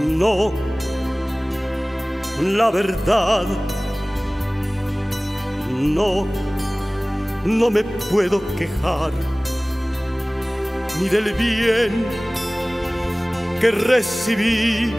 No, la verdad, no, no me puedo quejar ni del bien que recibí,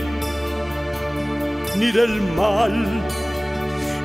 ni del mal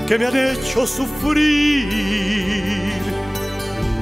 que me han hecho sufrir.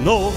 No,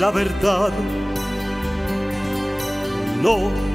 la verdad, no,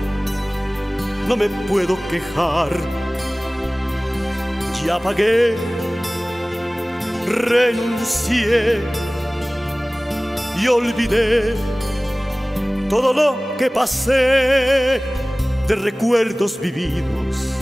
no me puedo quejar. Ya pagué, renuncié y olvidé todo lo que pasé de recuerdos vividos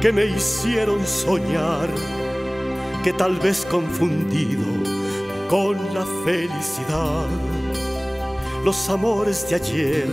que me hicieron soñar, que tal vez confundido con la felicidad, los amores de ayer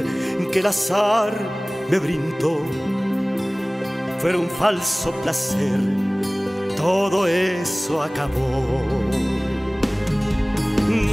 que el azar me brindó, fueron un falso placer, todo eso acabó.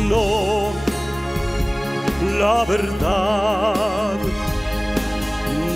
No, la verdad,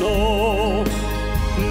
no,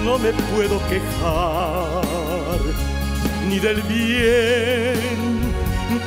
no me puedo quejar ni del bien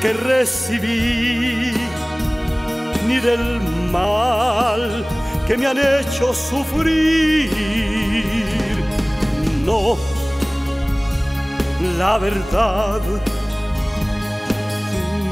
que recibí, ni del mal que me han hecho sufrir. No, la verdad,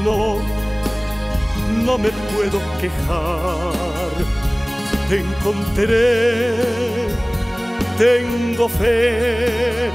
no, no me puedo quejar. Te encontré, tengo fe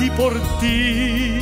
y por ti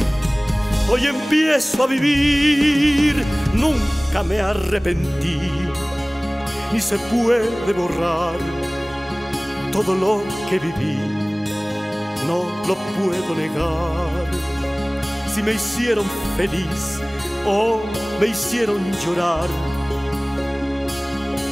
hoy empiezo a vivir. Nunca me arrepentí, ni se puede borrar todo lo que viví. No lo puedo negar. Si me hicieron feliz o me hicieron llorar,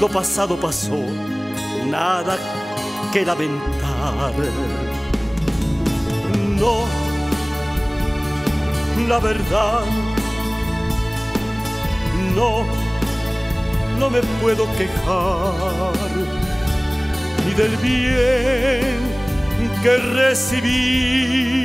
lo pasado pasó, nada que lamentar. No la verdad. No, no me puedo quejar ni del bien que recibí,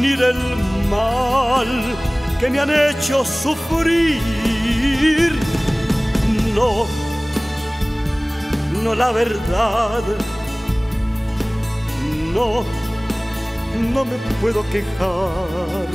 ni del mal que me han hecho sufrir. No, no la verdad. No no me puedo quejar.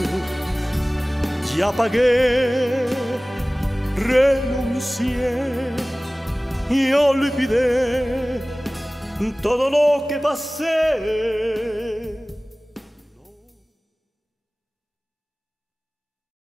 Ya pagué, renuncié y olvidé todo lo que pasé